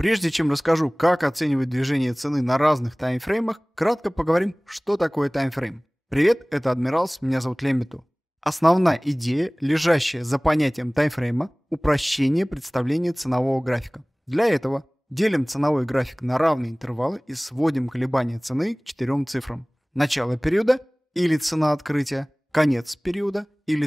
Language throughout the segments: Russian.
Прежде чем расскажу, как оценивать движение цены на разных таймфреймах, кратко поговорим, что такое таймфрейм. Привет, это Адмиралс, меня зовут Лембиту. Основная идея, лежащая за понятием таймфрейма – упрощение представления ценового графика. Для этого делим ценовой график на равные интервалы и сводим колебания цены к четырем цифрам. Начало периода или цена открытия, конец периода или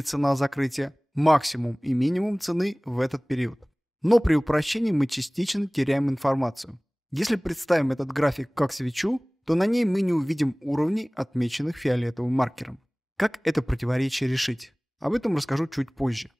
цена закрытия, максимум и минимум цены в этот период. Но при упрощении мы частично теряем информацию. Если представим этот график как свечу, то на ней мы не увидим уровней, отмеченных фиолетовым маркером. Как это противоречие решить? Об этом расскажу чуть позже.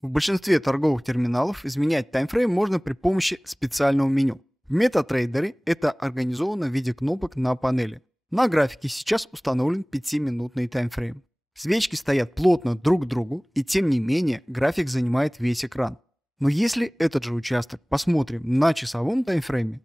В большинстве торговых терминалов изменять таймфрейм можно при помощи специального меню. В MetaTrader это организовано в виде кнопок на панели. На графике сейчас установлен 5-минутный таймфрейм. Свечки стоят плотно друг к другу, и тем не менее график занимает весь экран. Но если этот же участок посмотрим на часовом таймфрейме,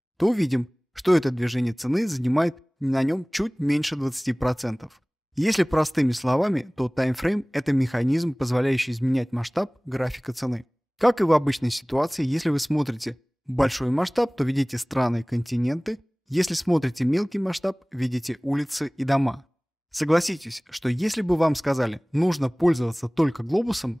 то увидим, что это движение цены занимает на нем чуть меньше 20%. Если простыми словами, то таймфрейм – это механизм, позволяющий изменять масштаб графика цены. Как и в обычной ситуации, если вы смотрите большой масштаб, то видите страны и континенты, если смотрите мелкий масштаб, видите улицы и дома. Согласитесь, что если бы вам сказали, нужно пользоваться только глобусом,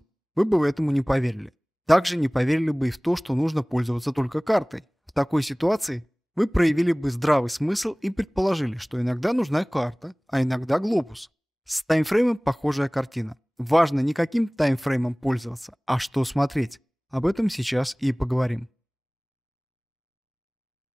вы бы этому не поверили. Также не поверили бы и в то, что нужно пользоваться только картой. В такой ситуации вы проявили бы здравый смысл и предположили, что иногда нужна карта, а иногда глобус. С таймфреймом похожая картина. Важно не каким таймфреймом пользоваться, а что смотреть. Об этом сейчас и поговорим.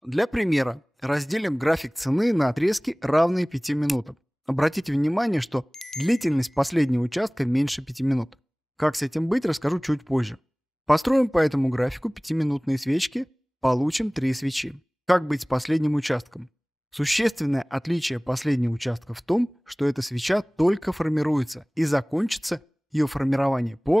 Для примера разделим график цены на отрезки, равные 5 минутам. Обратите внимание, что длительность последнего участка меньше 5 минут. Как с этим быть, расскажу чуть позже. Построим по этому графику 5-минутные свечки, получим 3 свечи. Как быть с последним участком? Существенное отличие последнего участка в том, что эта свеча только формируется и закончится ее формирование по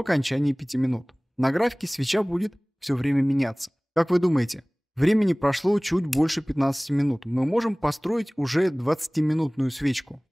окончании 5 минут. На графике свеча будет все время меняться. Как вы думаете, Времени прошло чуть больше 15 минут. Мы можем построить уже 20-минутную свечку.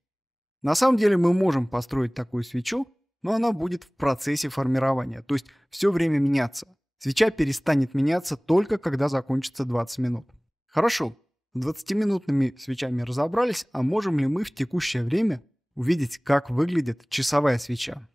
На самом деле мы можем построить такую свечу, но она будет в процессе формирования, то есть все время меняться. Свеча перестанет меняться только когда закончится 20 минут. Хорошо, с 20-минутными свечами разобрались, а можем ли мы в текущее время увидеть, как выглядит часовая свеча?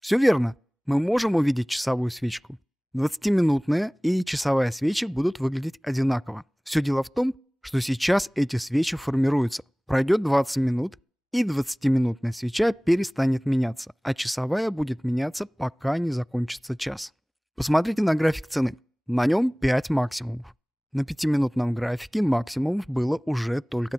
Все верно, мы можем увидеть часовую свечку. 20-минутная и часовая свечи будут выглядеть одинаково. Все дело в том, что сейчас эти свечи формируются. Пройдет 20 минут, и 20-минутная свеча перестанет меняться, а часовая будет меняться, пока не закончится час. Посмотрите на график цены. На нем 5 максимумов. На 5-минутном графике максимумов было уже только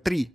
3.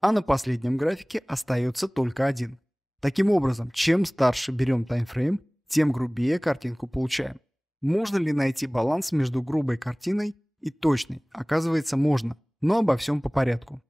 А на последнем графике остается только один. Таким образом, чем старше берем таймфрейм, тем грубее картинку получаем. Можно ли найти баланс между грубой картиной и точной? Оказывается, можно, но обо всем по порядку.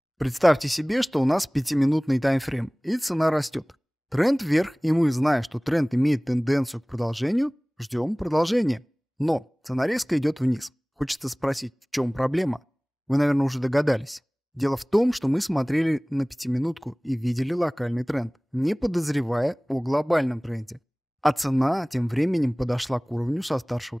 Представьте себе, что у нас пятиминутный таймфрейм, и цена растет. Тренд вверх, и мы, зная, что тренд имеет тенденцию к продолжению, ждем продолжения. Но цена резко идет вниз. Хочется спросить, в чем проблема? Вы, наверное, уже догадались. Дело в том, что мы смотрели на пятиминутку и видели локальный тренд, не подозревая о глобальном тренде. А цена тем временем подошла к уровню со старшего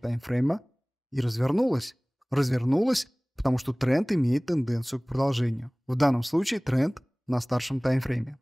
таймфрейма и развернулась. Развернулась, потому что тренд имеет тенденцию к продолжению. В данном случае тренд на старшем таймфрейме.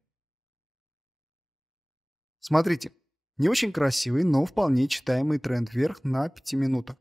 Смотрите, не очень красивый, но вполне читаемый тренд вверх на 5 минутах.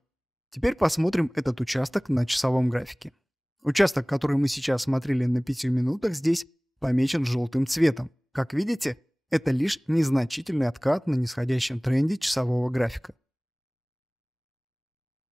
Теперь посмотрим этот участок на часовом графике. Участок, который мы сейчас смотрели на 5 минутах, здесь помечен желтым цветом. Как видите, это лишь незначительный откат на нисходящем тренде часового графика.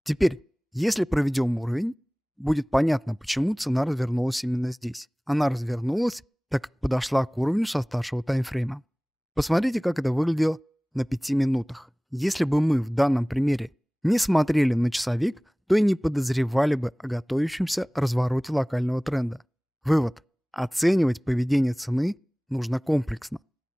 Теперь, если проведем уровень, будет понятно, почему цена развернулась именно здесь. Она развернулась, так как подошла к уровню со старшего таймфрейма. Посмотрите, как это выглядело на 5 минутах. Если бы мы в данном примере не смотрели на часовик, то и не подозревали бы о готовящемся развороте локального тренда. Вывод. Оценивать поведение цены нужно комплексно.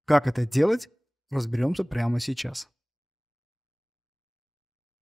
Как это делать, разберемся прямо сейчас.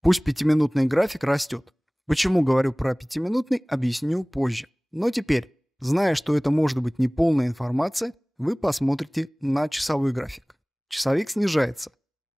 Пусть пятиминутный график растет. Почему говорю про пятиминутный, объясню позже. Но теперь, зная, что это может быть неполная информация, вы посмотрите на часовой график. Часовик снижается.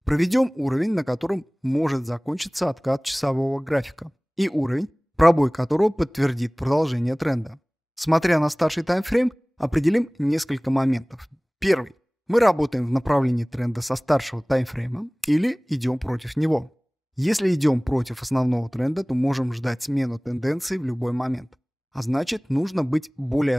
Проведем уровень, на котором может закончиться откат часового графика, и уровень, пробой которого подтвердит продолжение тренда. Смотря на старший таймфрейм, определим несколько моментов. Первый. Мы работаем в направлении тренда со старшего таймфрейма или идем против него. Если идем против основного тренда, то можем ждать смену тенденции в любой момент. А значит, нужно быть более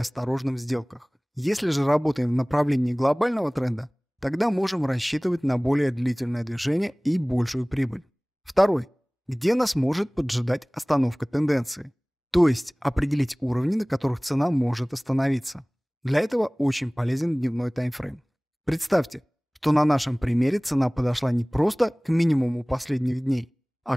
осторожным в сделках. Если же работаем в направлении глобального тренда, тогда можем рассчитывать на более длительное движение и большую прибыль. Второй. Где нас может поджидать остановка тенденции? То есть определить уровни, на которых цена может остановиться. Для этого очень полезен дневной таймфрейм. Представьте, что на нашем примере цена подошла не просто к минимуму последних дней, а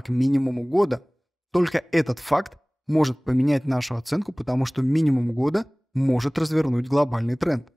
к минимуму года. Только этот факт может поменять нашу оценку, потому что минимум года может развернуть глобальный тренд.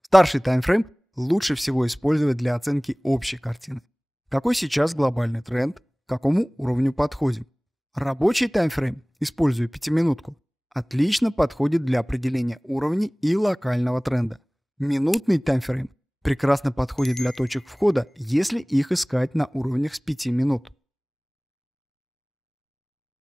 Старший таймфрейм лучше всего использовать для оценки общей картины. Какой сейчас глобальный тренд, к какому уровню подходим. Рабочий таймфрейм, используя пятиминутку, отлично подходит для определения уровней и локального тренда. Минутный таймфрейм прекрасно подходит для точек входа, если их искать на уровнях с 5 минут.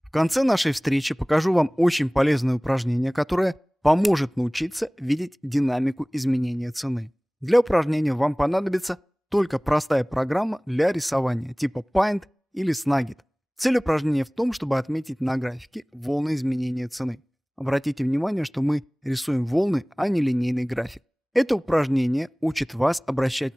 В конце нашей встречи покажу вам очень полезное упражнение, которое поможет научиться видеть динамику изменения цены. Для упражнения вам понадобится только простая программа для рисования типа Paint или Snagit. Цель упражнения в том, чтобы отметить на графике волны изменения цены. Обратите внимание, что мы рисуем волны, а не линейный график. Это упражнение учит вас обращать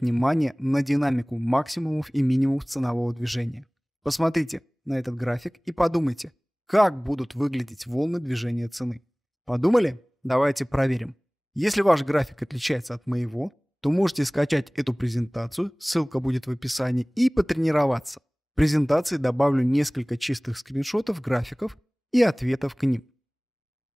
внимание на динамику максимумов и минимумов ценового движения. Посмотрите на этот график и подумайте, как будут выглядеть волны движения цены. Подумали? Давайте проверим. Если ваш график отличается от моего, то можете скачать эту презентацию, ссылка будет в описании, и потренироваться. В презентации добавлю несколько чистых скриншотов графиков и ответов к ним.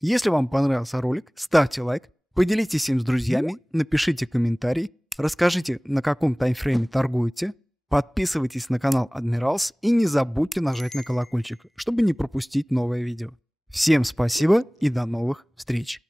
Если вам понравился ролик, ставьте лайк, Поделитесь им с друзьями, напишите комментарий, расскажите, на каком таймфрейме торгуете, подписывайтесь на канал Admirals и не забудьте нажать на колокольчик, чтобы не пропустить новое видео. Всем спасибо и до новых встреч!